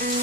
Do you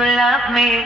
love me?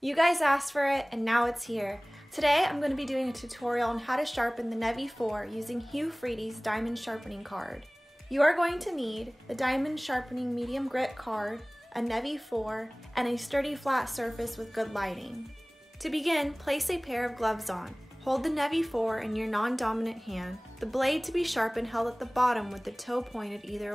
You guys asked for it and now it's here. Today I'm going to be doing a tutorial on how to sharpen the Nevi 4 using Hu-Friedy's diamond sharpening card. You are going to need the diamond sharpening medium grit card, a Nevi 4, and a sturdy flat surface with good lighting. To begin, place a pair of gloves on. Hold the Nevi 4 in your non-dominant hand, the blade to be sharpened held at the bottom with the toe pointed either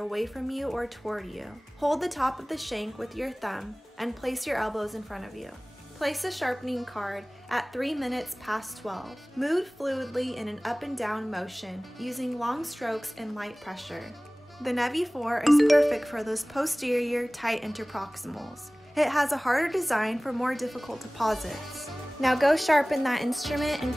away from you or toward you. Hold the top of the shank with your thumb and place your elbows in front of you. Place the sharpening card at 3 minutes past 12. Move fluidly in an up and down motion using long strokes and light pressure. The Nevi 4 is perfect for those posterior tight interproximals. It has a harder design for more difficult deposits. Now go sharpen that instrument and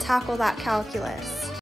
tackle that calculus.